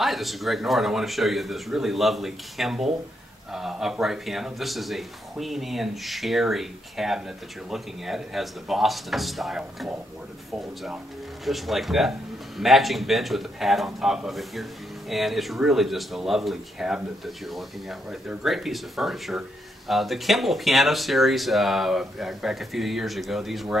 Hi, this is Greg Norton. I want to show you this really lovely Kimball uh, upright piano. This is a Queen Anne cherry cabinet that you're looking at. It has the Boston style board. It folds out just like that. Matching bench with a pad on top of it here. And it's really just a lovely cabinet that you're looking at right there. Great piece of furniture. Uh, the Kimball piano series, uh, back a few years ago, these were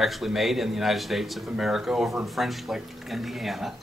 actually made in the United States of America over in French Lick, Indiana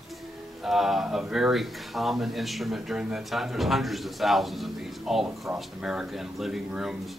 uh, a very common instrument during that time. There's hundreds of thousands of these all across America in living rooms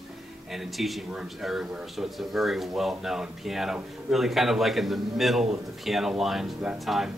and in teaching rooms everywhere. So it's a very well-known piano, really kind of like in the middle of the piano lines at that time.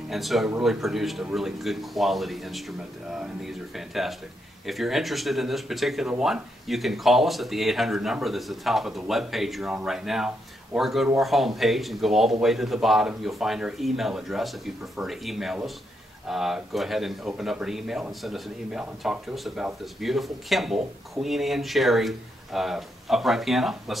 And so it really produced a really good quality instrument, uh, and these are fantastic. If you're interested in this particular one, you can call us at the 800 number that's at the top of the web page you're on right now, or go to our home page and go all the way to the bottom. You'll find our email address if you prefer to email us. Uh, go ahead and open up an email and send us an email and talk to us about this beautiful Kimball Queen Anne Cherry uh, upright piano. Let's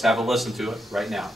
have a listen to it right now.